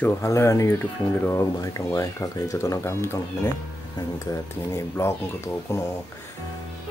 So hello anh YouTube family dog trong tong các cái kai tôi nó gam tong này. Anh cái tin này blog của tôi cũng nó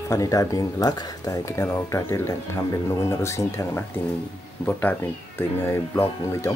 funny typing lak tai, kina log title len tham biết luôn nó na xin thằng na tìm bo typing tin ngai blog ngai jong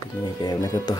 tin ni ke, ne ka to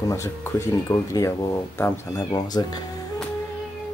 kono se, khushi, ni, ko gli abo, tam sana bo, se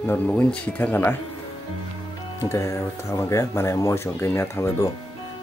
nó luôn chi thằng na. Cái tham ga này mo chong, ke nya tham do.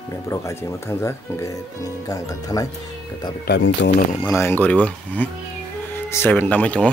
गे पुरो काजी मत थांग जा गे तनी गांग तक थानाय गे ताबे टाइमिंग तो न माना एंग करिवो 7 दामै दङ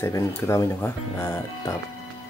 7 क दामै दङ ना ताब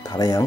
थानाय आं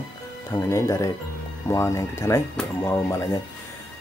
थांनानै डाइरेक्ट मोआ नै थानाय मोआ मालाय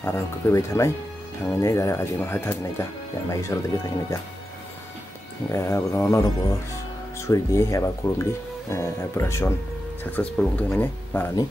आरो गोबाय थानाय थांनानै डाइरेक्ट आजिमा हाय थानाय जा या नाय सर दे थानाय जा गे बनो न दङ सुरि दि हेबा कुलुम दि operation successful untuk ini nah ini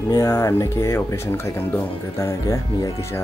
মিয়া এনেকে অপাৰেশ্যন খাই কাম দিওঁ তেনেকে মিয়া কিছা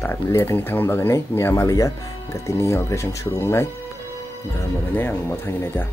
তাত লেট আনি থাকিব লাগে নাই মিয়া মালিয়া তিনি অপাৰেশ্যন চুৰুং নাই মানে আং মথাঙি নাই যা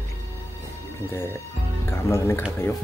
কাম লগানে খা খায়ো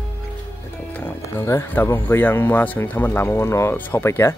তাৰপৰা গৈ আং মই চিন থামান লাম ন চপাইকীয়া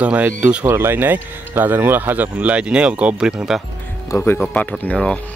থানাই দুচৰ লাই নাই ৰাজানে মোৰ হাজাৰ ফোন লাই দিনে গৰি ফাংতা গৈ গৈ গ পাথৰ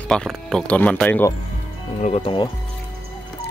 পাথৰ ডক্তৰ মান টাইম গ দ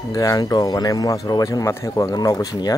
आंथ' माने महासरबायसन माथाय गवागोन नगरसिनिया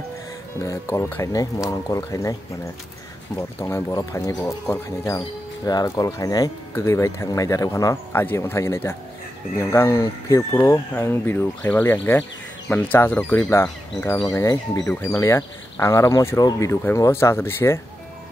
कल खायनाय मना कल खायनाय माने बर दंनाय बर फानि कल खायनाय जां आरो कल खायनाय गोगैबाय थांनाय जादों हानो आजियाव थांनाय जा बिनि अनगा आं फिरपुराव आं भिडिअ खायमालि आंगे माने चार्जर गोरिब्ला ओंखा मागायनाय भिडिअ खायमालिया आं आरो मसराव भिडिअ खायमाव चार्जरसे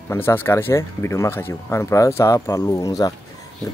माने चार्ज गारसे भिडिअ माखासेयाव आंनिफ्राय जाफ्रा लुं जा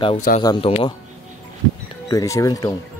दाउ चार्जानो दङ टुवेन्टि सेभेन दं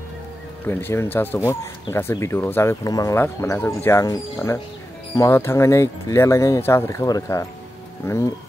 27 tong 27 charge tongo gase video ro jabe phunu manglak mana se jang mana mo thangani lela nya charge re khabar kha.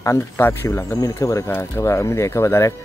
An type shi lang min khabar kha khaba min e khaba direct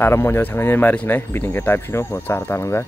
ara mo jo thangani mari sinai bidding ke type shino mo char talang ja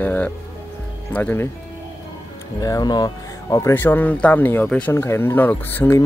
ga majuni ga uno operation tamni operation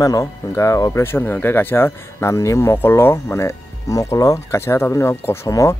mano ga operation ga kacha nanni mokolo মানে mokolo kacha tabni kosomo.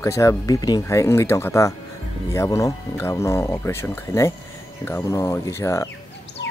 Kacha bipring hai ngi tong kata yabono gabono operation kainai gabono gisa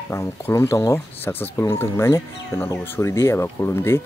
nam kulum tongo successful ung tung nanye kena dogo suri di eba kulum di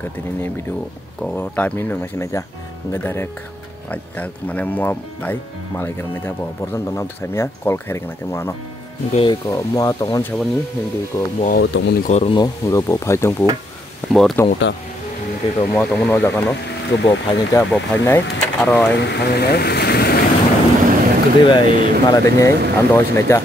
gatini ni video ko timing nung masin aja nga darek aja kemana mua bai malai kena aja bo porton tong nam tu samia call kairi kena aja mua no Oke, ko mua tongon siapa nih? Ko mua tongon ni korono, udah bo pai tong bo, bo tong uta. Ini ko mua tongon wajakan no, udah bo pai nih aja, bo pai nai aro aing pai nai 그들의 말하더니 안 도와주네 자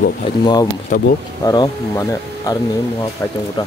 bộ phải mua ta bố. Ở đó mà nè ở ní mua phải trong ta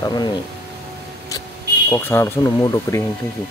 tao. Mình có sao nó nó mua được cái hình thế gì?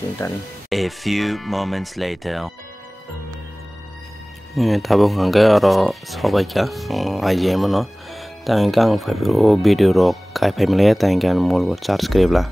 Chúng ta này a few moments later. Ừ, ta bố hàng cái ở đó sau bài kia ai gì mà nó ta anh càng phải video video rồi cái phải mình lấy ta anh càng mua một subscribe là.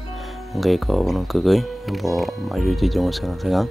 Cái có nó cứ gửi bộ mà duy trì trong sáng sáng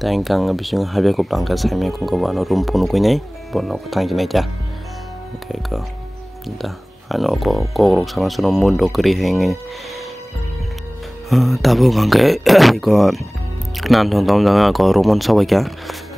tang kang bisung habe ko plangka saime ko ko bano room punu ko nyai bono ko tang jinai ja okay ko da ano ko ko sama sono mundo kri henge tabo ngangke ko nan thong tom janga ko romon sabai kya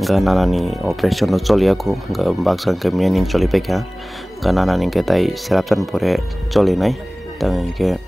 ga nanani operation no choli aku. Ga baksa ke mianing choli pe kya ga nanani ke tai seraptan pore choli nai. Tang ke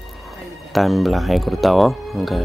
time bla hai kurtawo ga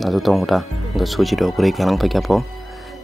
nadu tong ta ga suci do kuri kanang pa kya po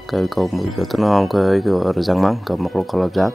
ka ko mu yo to no ko ko rojang mang. Ka moklo kolab jak.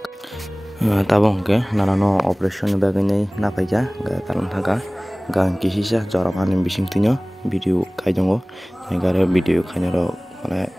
Tabong ke nanano operation ba ga nei na pa kya ga karan thaga ga kisi sa jorong anim bising tinyo video kai jongo ga re video khainaro mane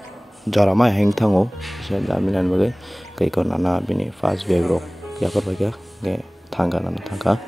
jorama heng thango se jaminan bagai. Kai ko nana bini fast bag ro kya par ba ge thanga nana thanga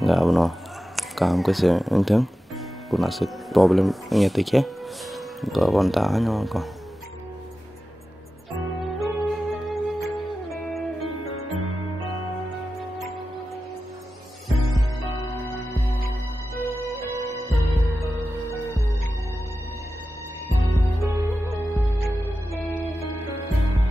ga uno kam ke se engthang kuna se problem nge te có bọn tá nhau còn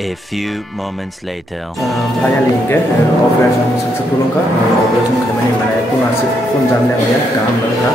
A few moments later. finally ke operation successful ka operation khamani mane kuna se kun jam le ya kam na ka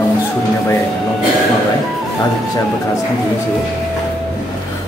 nong suri na bai nong ma bai आज bisa bekas hangi sih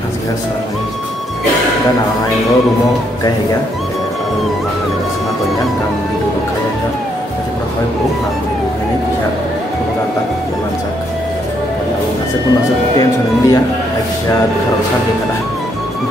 आज ka sa ka na hai ro rumo ka he ya aru ma ka le sa to ya kam video ko ka ya ka kasi pra khoi bu ha video ka ne bisa ko ga ta ya man sak ya ro na se kun na se tension dia bisa kharo sa de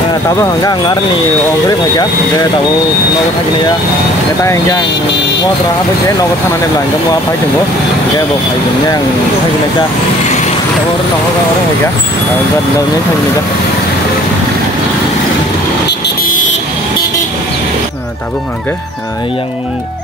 kada tabo hangga ngar ni bhaja je tabo nogo thajine ya. Eta engjang mo tra ha bhe nogo thanane blang mo phai jengbo je bo phai jeng yang thajine ja tabo ro ga ga no nyen thajine ja tabo hangge yang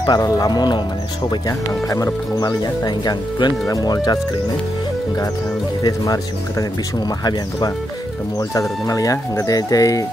para lamono mane sobaja ang phai mar ya. Ta engjang tulen ga mol jas krene ga thang je smar sung ka ta bisung ma habyang ga ba mol chadar ni malia ngade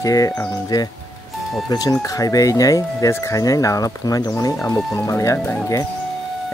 je ang je operation khaibai nyai res khainai na na phungnai jongmani ambo phunu malia dang je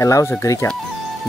allow se grika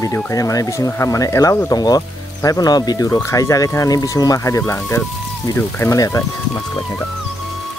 video khainai mane bising ha mane allow to tongo phai pono video ro khai jagai thani bising ma habe blang ke video khai malia ta mas kla kha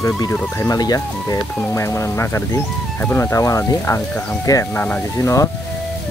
ro video ro khai malia ngke phunu mang mana na kar di. Hai pono tawa di ang ka hamke na na je no.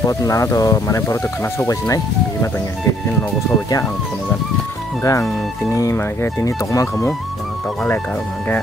Bot na to mane bor to khana sok basinai bima to nyang ke je no go sok kya ang phunu gang tini mana tini tokmang kamu tokma leka mana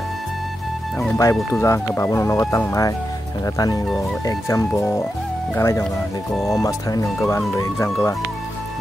ang bai butu za ka babu no tang mai ang tani go exam bo gara jong ga ko mas thang nyong ka ban do exam ka ba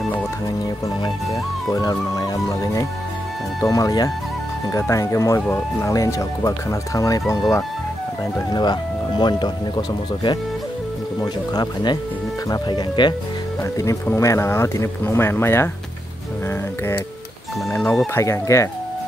no go thang ni ko no ngai ya po na no ngai am lagi ngai to mal ya ang tani ke moi bo nang len chao ko ba khana thang mai pong ka ba tan to hina ba mon to ni ko somo so ke ko mo jong khana phai nai khana phai gang ke tini phunu me na tini phunu me ma ya ke মানে নগো ফাইগাঙ্গে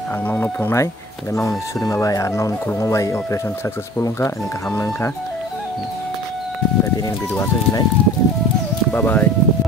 ang nong no phongnai ang nong ni suri mabai ang nong ni khulung mabai operation successful ka ang ka ham nang ka ta dinin video ato hinai bye bye